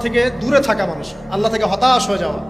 থেকে দূরে থাকা মানুষ, আল্লাহ থেকে হতাশ হয়ে যাওয়া।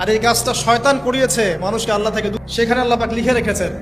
আর এই কাজটা শয়তান করিয়েছে, মানুষকে আল্লাহ থেকে সেখানে আল্লাহ পাক লিখে রেখেছেন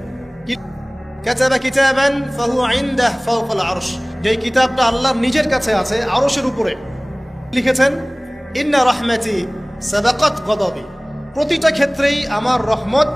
যেই কিতাবটা আল্লাহর নিজের কাছে আছে, আরশের উপরে। লিখেছেন, ইন্না রহমাতি সাবাকাত গদাবি। প্রতিটা ক্ষেত্রেই আমার রহমত,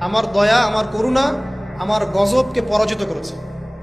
আমার দয়া, আমার করুণা, আমার গজবকে পরাজিত করেছে।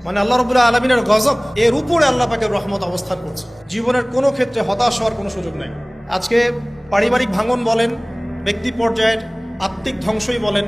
মানে আল্লাহ রবুল্লাহ আলমিনের গজব, এর উপরে আল্লাহ পাকের রহমত অবস্থান করছে। জীবনের কোনো ক্ষেত্রে হতাশ হওয়ার কোনো সুযোগ নাই। আজকে পারিবারিক ভাঙন বলেন, ব্যক্তি পর্যায়ের আত্মিক ধ্বংসই বলেন,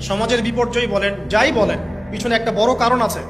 সমাজের বিপর্যয় বলেন, যাই বলেন, পিছনে একটা বড় কারণ আছে।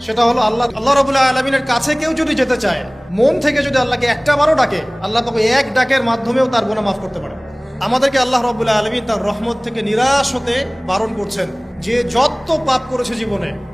সেটা হলো আল্লাহ আল্লাহ রবুল্লাহ আলমিনের কাছে কেউ যদি যেতে চায়, মন থেকে যদি আল্লাহকে একটা বারও ডাকে, আল্লাহ তাকে এক ডাকের মাধ্যমেও তার গুণা মাফ করতে পারে। আমাদেরকে আল্লাহ রবুল্লাহ আলমিন তার রহমত থেকে নিরাশ হতে বারণ করছেন। যে যত পাপ করেছে জীবনে